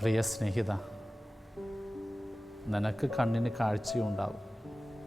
പ്രിയ സ്നേഹിത നിനക്ക് കണ്ണിന് കാഴ്ചയുണ്ടാവും.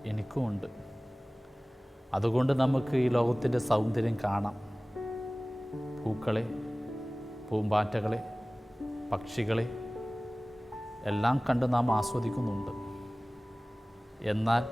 എനിക്കും ഉണ്ട് അതുകൊണ്ട് നമുക്ക് ഈ ലോകത്തിന്റെ സൗന്ദര്യം കാണാം. പൂക്കളെ പൂമ്പാറ്റകളെ പക്ഷികളെ എല്ലാം കണ്ട് നാം ആസ്വദിക്കുന്നുണ്ട്. എന്നാൽ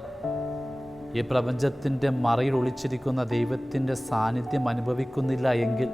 ഈ പ്രപഞ്ചത്തിന്റെ മറയിൽ ഒളിച്ചിരിക്കുന്ന ദൈവത്തിന്റെ സാന്നിധ്യം അനുഭവിക്കുന്നില്ല എങ്കിൽ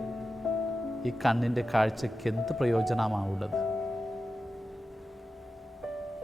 ഈ കണ്ണിന്റെ കാഴ്ചയ്ക്ക് എന്ത് പ്രയോജനമാവുള്ളത്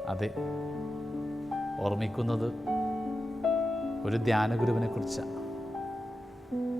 അതെ ഓർമ്മിക്കുന്നത് ഒരു ധ്യാനഗുരുവിനെ കുറിച്ചാണ്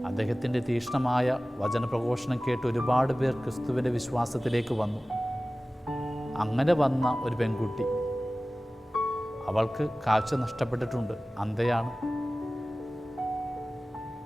അദ്ദേഹത്തിന്റെ തീക്ഷ്ണമായ വചനപ്രഘോഷണം കേട്ട് ഒരുപാട് പേർ ക്രിസ്തുവിന്റെ വിശ്വാസത്തിലേക്ക് വന്നു. അങ്ങനെ വന്ന ഒരു പെൺകുട്ടി. അവൾക്ക് കാഴ്ച നഷ്ടപ്പെട്ടിട്ടുണ്ട്. അന്ധയാണ്.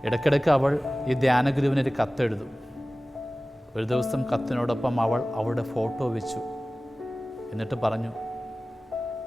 ഇടയ്ക്കിടയ്ക്ക് അവൾ ഈ ധ്യാനഗുരുവിനൊരു കത്തെഴുതും. ഒരു ദിവസം കത്തിനോടൊപ്പം അവൾ അവളുടെ ഫോട്ടോ വെച്ചു. എന്നിട്ട് പറഞ്ഞു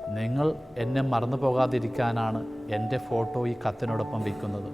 നിങ്ങൾ എന്നെ മറന്നു പോകാതിരിക്കാനാണ് എന്റെ ഫോട്ടോ ഈ കത്തിനോടൊപ്പം വയ്ക്കുന്നത്.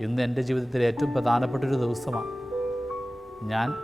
ഇന്ന് എന്റെ ജീവിതത്തിലെ ഏറ്റവും പ്രധാനപ്പെട്ടൊരു ദിവസമാണ് ഞാൻ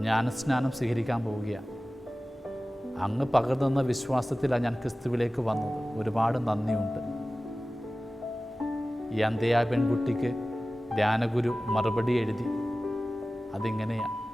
ജ്ഞാനസ്നാനം സ്വീകരിക്കാൻ പോവുകയാണ് അങ്ങ് പകർന്നുന്ന വിശ്വാസത്തിലാണ് ഞാൻ ക്രിസ്തുവിലേക്ക് വന്നത്. ഒരുപാട് നന്ദിയുണ്ട്. ഈ അന്തയായ പെൺകുട്ടിക്ക് ധ്യാനഗുരു മറുപടി എഴുതി. അതിങ്ങനെയാണ്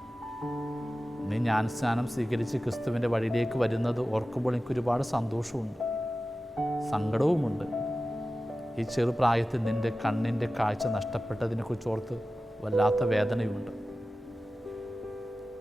നീ ജ്ഞാനസ്നാനം സ്വീകരിച്ച് ക്രിസ്തുവിന്റെ വഴിയിലേക്ക് വരുന്നത് ഓർക്കുമ്പോൾ എനിക്കൊരുപാട് സന്തോഷമുണ്ട്. സങ്കടവുമുണ്ട്. ഈ ചെറുപ്രായത്തിൽ നിന്റെ കണ്ണിന്റെ കാഴ്ച നഷ്ടപ്പെട്ടതിനെക്കുറിച്ച് ഓർത്ത് വല്ലാത്ത വേദനയുണ്ട്.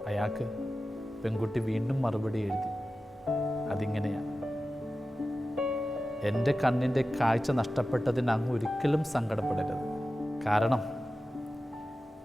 അയാൾക്ക് പെൺകുട്ടി വീണ്ടും മറുപടി എഴുതി. അതിങ്ങനെയാണ് എന്റെ കണ്ണിന്റെ കാഴ്ച നഷ്ടപ്പെട്ടതിന് അങ്ങ് ഒരിക്കലും സങ്കടപ്പെടരുത്. കാരണം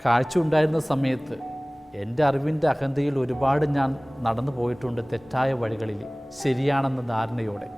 കാഴ്ച ഉണ്ടായിരുന്ന സമയത്ത് എന്റെ അറിവിന്റെ അഹന്തയിൽ ഒരുപാട് ഞാൻ നടന്നു പോയിട്ടുണ്ട് തെറ്റായ വഴികളിൽ ശരിയാണെന്ന ധാരണയോടെ.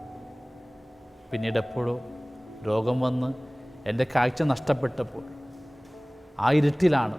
പിന്നീട് എപ്പോഴോ രോഗം വന്ന് എന്റെ കാഴ്ച നഷ്ടപ്പെട്ടപ്പോൾ ആ ഇരുട്ടിലാണ്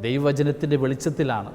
ദൈവവചനത്തിന്റെ വെളിച്ചത്തിലാണ്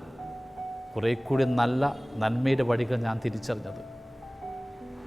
കുറേ കൂടി നല്ല നന്മയുടെ വഴികൾ ഞാൻ തിരിച്ചറിഞ്ഞത്.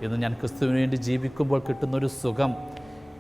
ഇന്ന് ഞാൻ ക്രിസ്തുവിന് വേണ്ടി ജീവിക്കുമ്പോൾ കിട്ടുന്നൊരു സുഖം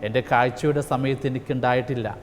എന്റെ കാഴ്ചയുടെ സമയത്ത് എനിക്കുണ്ടായിട്ടില്ല.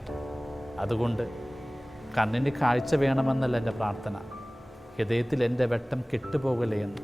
അതുകൊണ്ട് കണ്ണിന് കാഴ്ച വേണമെന്നല്ല എന്റെ പ്രാർത്ഥന. ഹൃദയത്തിൽ എന്റെ വെട്ടം കെട്ടുപോകലേ എന്ന്.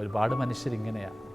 ഒരുപാട് മനുഷ്യരിങ്ങനെയാണ്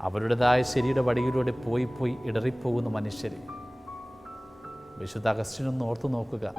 അവരുടേതായ ശരിയുടെ വടിയിലൂടെ പോയി പോയി ഇടറിപ്പോകുന്ന മനുഷ്യർ വിശുദ്ധ അഗസ്റ്റിനൊന്ന് ഓർത്തു നോക്കുക.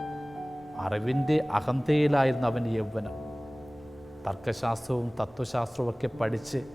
അറിവിന്റെ അഹന്തയിലായിരുന്നു അവൻ യൗവനം. തർക്കശാസ്ത്രവും തത്വശാസ്ത്രവും ഒക്കെ പഠിച്ച്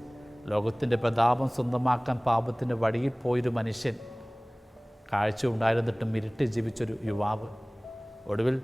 ലോകത്തിന്റെ പ്രതാപം സ്വന്തമാക്കാൻ പാപത്തിന്റെ വഴിയിൽ പോയൊരു മനുഷ്യൻ കാഴ്ച ഉണ്ടായിരുന്നിട്ടും ഇരുട്ടി ജീവിച്ചൊരു യുവാവ്. ഒടുവിൽ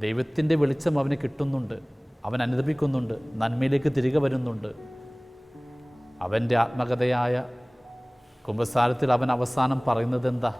ദൈവത്തിന്റെ വെളിച്ചം അവന് കിട്ടുന്നുണ്ട്. അവൻ അനുദപിക്കുന്നുണ്ട്. നന്മയിലേക്ക് തിരികെ വരുന്നുണ്ട്. അവന്റെ ആത്മകഥയായ കുംഭസാരത്തിൽ അവൻ അവസാനം പറയുന്നത് എന്താ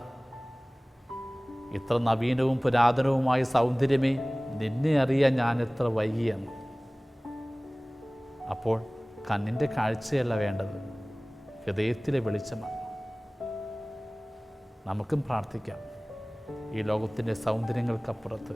ഇത്ര നവീനവും പുരാതനവുമായ സൗന്ദര്യമേ നിന്നെ അറിയാൻ ഞാൻ എത്ര വൈകിയെന്ന്. അപ്പോൾ കണ്ണിന്റെ കാഴ്ചയല്ല വേണ്ടത്. ഹൃദയത്തിലെ വെളിച്ചമാണ്. നമുക്കും പ്രാർത്ഥിക്കാം. ഈ ലോകത്തിന്റെ സൗന്ദര്യങ്ങൾക്കപ്പുറത്ത്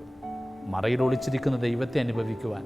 മറയിൽ ഒളിച്ചിരിക്കുന്ന ദൈവത്തെ അനുഭവിക്കുവാൻ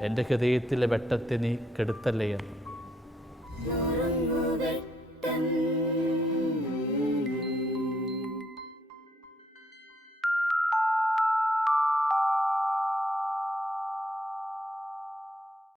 എന്റെ ഹൃദയത്തിലെ വെട്ടത്തെ നീ കെടുത്തല്ലേ എന്ന്.